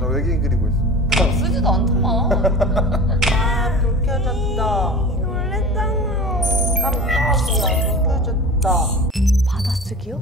나 외계인 그리고 있어. 쓰지도 않더만. 아 불 켜졌다 놀랬잖아 깜짝이야 불 켜졌다 받아쓰기요?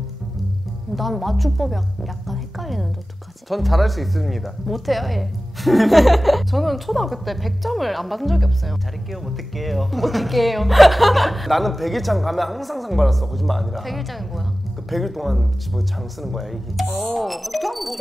난 맞춤법이 약- 약간 헷갈리는데 어떡하지? 전 잘할 수 있습니다. 못해요 얘. 저는 초등학교 때 100점을 안 받은 적이 없어요. 잘할게요 못할게요 어떻게 해요? 나는 100일장 가면 항상 상 받았어. 거짓말 아니라. 백일장이 뭐야? 그 100일 동안 집어 장 쓰는 거야 이게. 어 그냥 뭐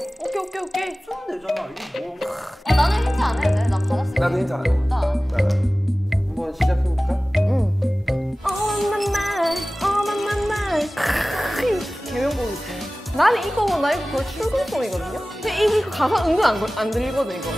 오케이 오케이 오케이. 쓰면 되잖아 이게 뭐 아, 나는 힌트 안 해도 돼. 나 받아쓰기. 나도 힌트 안 해. 나안 해. 나는 한번 시작해 볼까? 응. 개명곡이지. 나는 이거 나 이거 거의 출근송이거든요. 근데 이거 가사 은근 안, 걸- 안 들리거든 이거.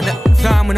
내 삶은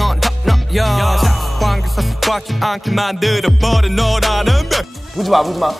않게 만들어버린 너라는 보지 마, 보지 마.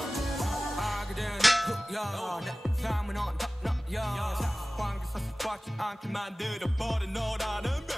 않게 만들어버린 너라는 백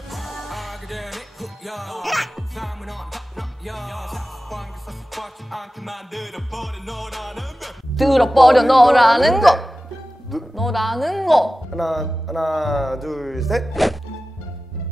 알게 되네 후야 내 삶은 on top 너야 관계사 꽉지 않게 만들어버린 너라는 백 들어버려 너라는 거. 누- 너라는 거. 하나, 하나, 둘, 셋.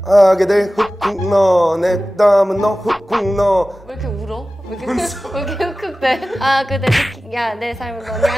아게들 훅훅 넣어 내 땀은 너 훅훅 넣어 왜 이렇게 울어? 왜 이렇게 왜 이렇게 흑흑대? 아 그대 야내 삶은 너냐?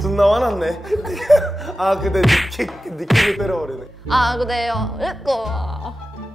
존나 화났네. 아 근데 니킥 니킥을 때려버리네. 아 그대요 읽고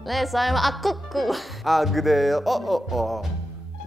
내 삶은 아쿠쿠. 아 그대여 어어어.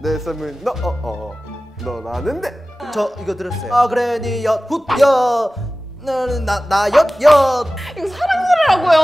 내 삶은 너어어. 너라는데. 저 이거 들었어요. 아 그래 니엿훗엿. 나는 나나엿엿. 이거 사랑 노래라고요.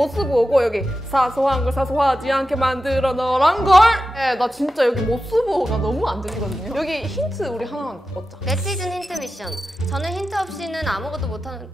못 쓰고 오고 여기 사소한 걸 사소하지 않게 만들어 너란 걸. 예, 나 진짜 여기 못 쓰고가 너무 안 들리거든요. 여기 힌트 우리 하나만 얻자. 네티즌 힌트 미션. 저는 힌트 없이는 아무것도 못하는.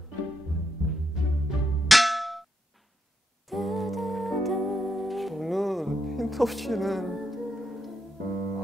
저는 힌트 없이는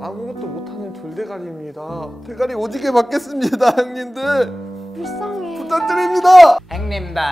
아무것도 못하는 돌대가리입니다 대가리 오지게 받겠습니다 형님들 불쌍해. 부탁드립니다 형님들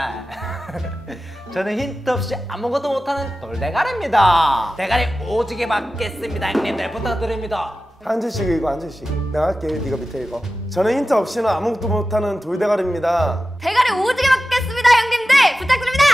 저는 힌트 없이 아무것도 못하는 돌대가리입니다 대가리 오지게 받겠습니다 형님들 부탁드립니다 한 줄씩 읽어 한 줄씩 내가 할게 네가 밑에 읽어 저는 힌트 없이는 아무것도 못하는 돌대가리입니다 대가리 오지게 받겠습니다 형님들 부탁드립니다.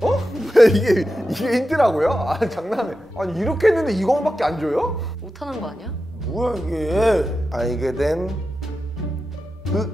어? 왜 이게 이게 힌트라고요? 아 장난해 아니 이렇게 했는데 이거밖에 안 줘요? 못하는 거 아니야? 뭐야 이게 알게 된그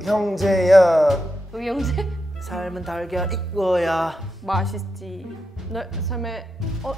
형제야 의형제? 삶은 달걀 이거야 맛있지. 내 삶의 어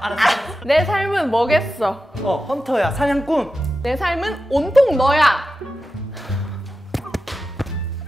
알았어 내 삶은 뭐겠어? 어 헌터야 사냥꾼 내 삶은 온통 너야.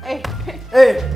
에이. 에이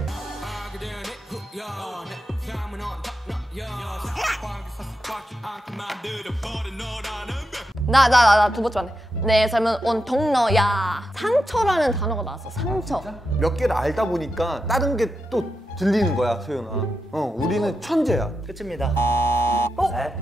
나 나 나 나 두 번째 맞네. 내 삶은 온통 너야. 상처라는 단어가 나왔어. 상처. 몇 개를 알다 보니까 다른 게 또 들리는 거야 소연아 어 우리는 천재야 끝입니다 셋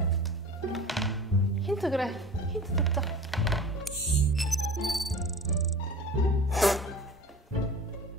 힌트 그래. 힌트 듣자.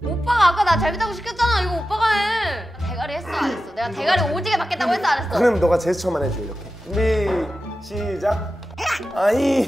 오빠가 아까 나 재밌다고 시켰잖아. 이거 오빠가 해. 대가리 했어 안 했어? 내가 대가리 오지게 받겠다고 했어 안 했어? 그럼 너가 제스처만 해줘 이렇게 준비 시작 아이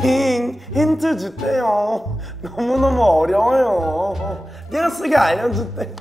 힌트 주세요 너무너무 어려워요 내가 쓰게 알려줄때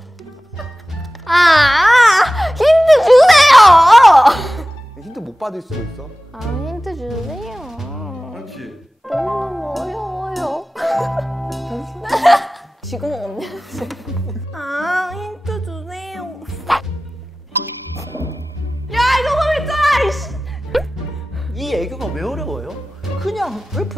아, 아 힌트 주세요. 힌트 못 받을 수도 있어 아 힌트 주세요. 그렇지 너무너무 어려워요. 지금 언니. 아 힌트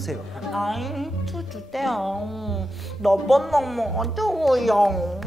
그냥 읊으세요 아이 투주대요 너번 너무 어려워요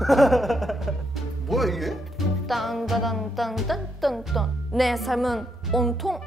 뭐야 이게? 딴따단딴딴딴딴 내 삶은 온통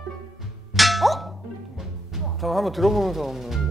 잠깐 한번 들어보면서 한번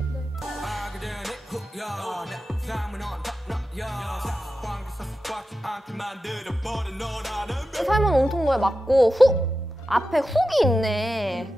삶은 온통 너에 맞고 훅 앞에 훅이 있네.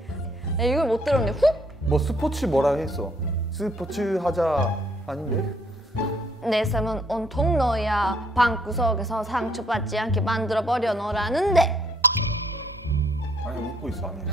나 이걸 못 들었네. 훅. 뭐 스포츠 뭐라 했어? 스포츠 하자 아닌데? 내 삶은 온통 너야 방구석에서 상처받지 않게 만들어버려 너라는데 아니 웃고 있어 아니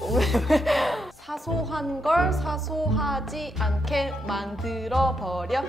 사소한 걸 사소하지 않게 만들어 버려.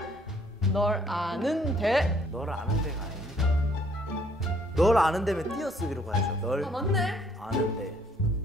널 아는데. 널 아는 데가 아닙니다. 널 아는 데면 띄어쓰기로 가야죠. 널 맞네. 아는데.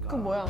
그건 뭐야?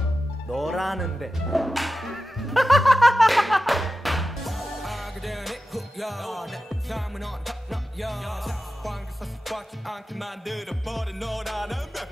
만들어버린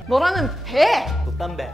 너라는 배. 또 담배.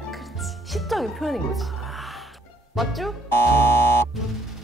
시적인 표현인 거지. 맞죠?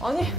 아니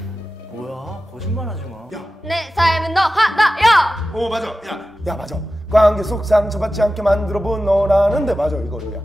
뭐야? 거짓말하지 마. 내 삶은 너 하나야. 오 맞아 야, 야 맞아 관계 속 상처받지 않게 만들어본 너라는데 맞아 이거로야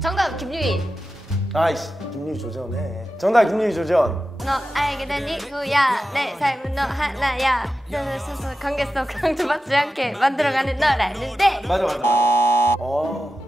정답 김유희. 아이씨 김유희 조전해. 정답 김유희 조전. 너 알게 된 이후야. 내 삶은 너 하나야. 너를 서서 관계 속 상처받지 않게 만들어가는 너라는데. 맞아 맞아. 어.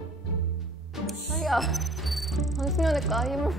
자기야. 방수면외과 힘을.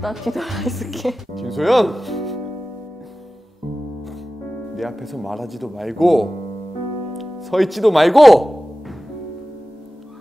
나나 뒤돌아 있을게. 김소연! 내 앞에서 말하지도 말고 서 있지도 말고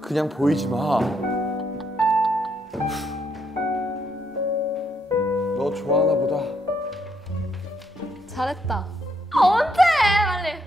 그냥 보이지 마. 너 좋아하나 보다. 잘했다. 아, 언제 빨리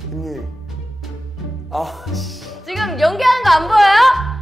김유희. 아 씨. 지금 연기하는 거 안 보여요?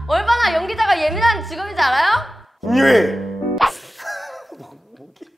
얼마나 연기자가 예민한 직업인지 알아요? 김유희.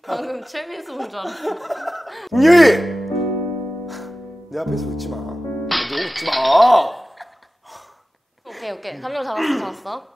방금 최민수 본 줄 알았어 김유희. 내 앞에서 웃지 마. 너 웃지 마. 오케이 오케이 감정 잡았어 잡았어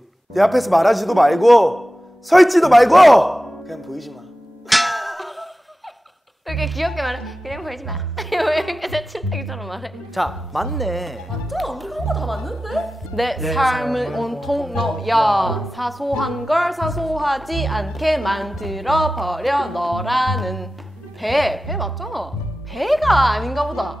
내 앞에서 말하지도 말고 서 있지도 말고 그냥 보이지 마. 이렇게 귀엽게 말해 그냥 보이지 마 왜 이렇게 새침대기처럼 말해 자, 맞네. 맞잖아. 우리 한거 다 맞는데? 내내 삶은 삶은 온통 너야. 사소한 걸 사소하지 않게 만들어 버려 너라는 배. 배 맞잖아. 배가 아닌가 보다.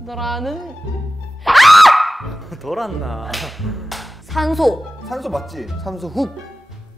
너라는 돌았나? 산소 산소 맞지? 산소 훅.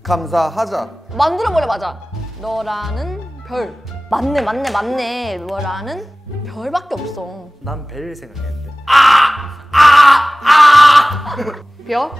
감사하자. 만들어 버려 맞아 너라는 별 맞네 맞네 맞네 너라는 별밖에 없어 난벨 생각했는데. 벼.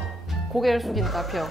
고개를 숙인다 벼.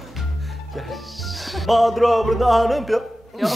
마드라블 나는 뼈. 벼.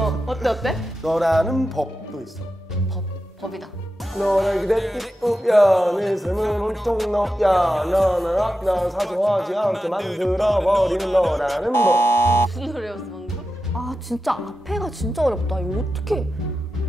어 어때 어때? 너라는 법도 있어. 법 법이다 너를 기대띠뿌야 내 삶은 온통 너야 나나나 나 사소하지 않게 만들어버리는 너라는 법 무슨 노래였어 방금? 아 진짜 앞에가 진짜 어렵다 이거 어떻게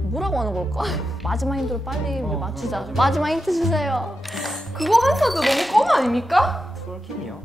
뭐라고 하는 걸까? 마지막 힌트로 빨리 우리 맞추자 마지막 힌트 주세요 그거 한자도 너무 껌 아닙니까? 트월킹이요.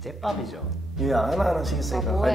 제밥이죠. 유야 하나하나씩 했으니까 아, 뭐해?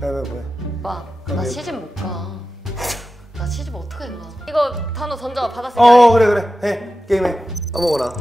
가위바위보 해 오빠 나. 시집 못가 나 시집 어떻게 가 이거 단어 던져 받았을 어때 그래 그래. 해 게임해. 아무거나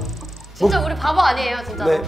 진짜 우리 바보 아니에요 진짜. 네.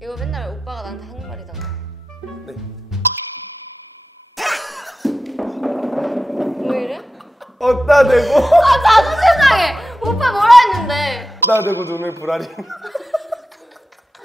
이거 맨날 오빠가 나한테 하는 말이잖아. 네. 왜 이래? 어따 대고. 아 자존심 상해. 오빠 뭐라 했는데? 어따 대고 눈을 부라리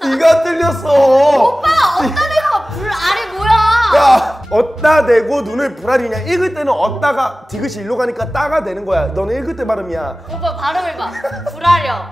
네가 틀렸어. 오빠가 어디다 대고 불 알이 뭐야? 야 어따 대고 눈을 부라리냐 읽을 때는 어따가 디귿이 일로 가니까 따가 되는 거야 너는 읽을 때 발음이야 오빠 발음을 봐 불하려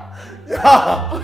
야왜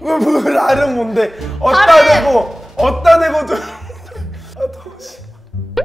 불알은 뭔데 어따 발음! 대고 어따 대고 눈 아, 더워, 씨.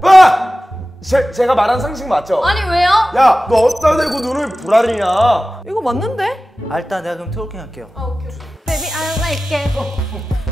아! 제, 제가 말한 상식 맞죠? 아니 왜요? 야 너 어따 대고 눈을 부라리냐 이거 맞는데? 아, 일단 내가 그럼 twerking 할게요. 아 오케이. Baby I like it.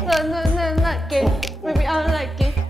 나나나 like it. Baby I like it.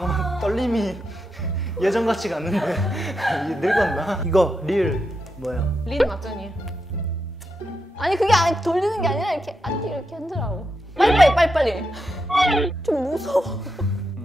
아, 떨림이 예전 같지가 않는데 늙었나? 이거 릴 뭐야? 린 맞잖니. 아니 그게 아니 돌리는 게 아니라 이렇게 앞뒤 이렇게 빨리빨리 좀 무서워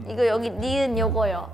이거 여기 니은 요거요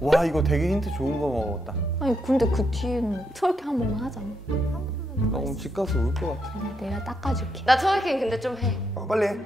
와 이거 되게 힌트 좋은 거 먹었다 아니 근데 그 뒤에는 twerking 한 번만 하잖아 나 오늘 집 가서 울 것 같아 내가 닦아줄게 나 twerking 근데 좀해아나 어, 빨리 해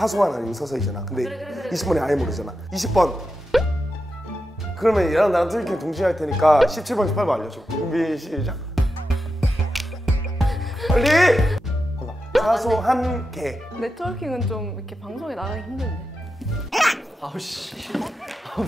사소한 아니면 서서히잖아 근데 20번이 아예 모르잖아 20번 그러면 얘랑 나랑 twerking 동시에 할 테니까 17번 18번 알려줘 준비 시작 빨리. 사소한 개 네트워킹은 좀 이렇게 방송에 나가기 힘든데. 아우 씨.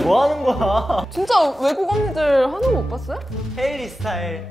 뭐 하는 거야? 진짜 외국 언니들 하는 거 못 봤어요? 헤이리 스타일.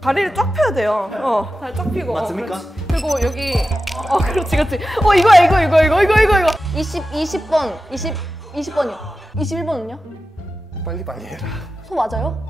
다리를 쫙 펴야 돼요. 어, 다리 쫙 펴고. 어, 맞습니까? 그렇지. 그리고 여기 어, 그렇지, 그렇지. 어, 이거야, 이거, 이거, 이거, 이거, 이거, 이거. 20 20번 20 20번이요. 21번은요? 빨리 빨리 해라. 소 맞아요?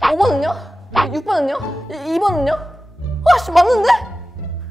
5번은요? 6번은요? 2번은요? 아씨 맞는데?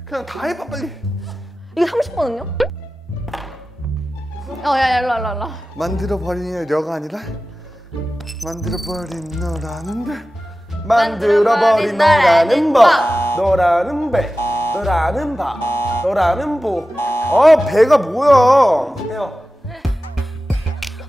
그냥 다 해봐 빨리. 이게 30번은요? 어, 야, 야, 일로 와, 일로 와, 일로 와. 만들어버린 여가 아니라 만들어버린 너라는 별 만들어버린 너라는 법. 너라는 배. 너라는 바. 너라는 보어 배가 뭐야? 해요.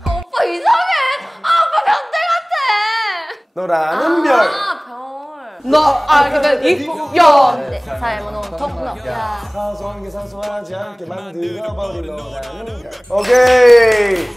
아, 오빠 이상해. 아, 오빠 변태 같아. 너라는 별. 아, 별. 너, 아, 근데 이, 야. 네, 삶은 온통 야. 사소한 게 사소하지 않게 만들어버린 너라는 별. 오케이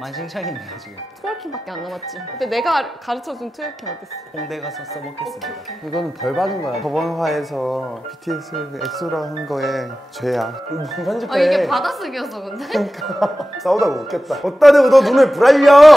만신창이네 지금. twerking밖에 안 남았지. 근데 내가 가르쳐준 twerking 어땠어? 홍대 가서 써먹겠습니다. 이거는 벌 받은 거야 저번 화에서 BTS 엑소라 한 거에 죄야 편집해 아, 이게 받아쓰기였어, 근데? 싸우다가 웃겠다 어따 대고 너 눈을 불알려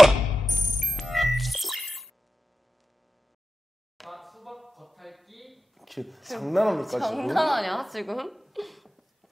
그 장난합니까 지금? 장난하냐 지금?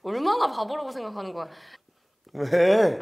얼마나 바보라고 생각하는 거야? 왜?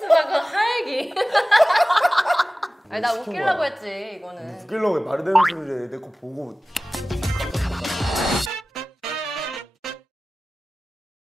수박 그 하얘기. 아니 나 웃기려고 했지 이거는. 웃기려고 왜 말이 되는 소리를 해. 내거 보고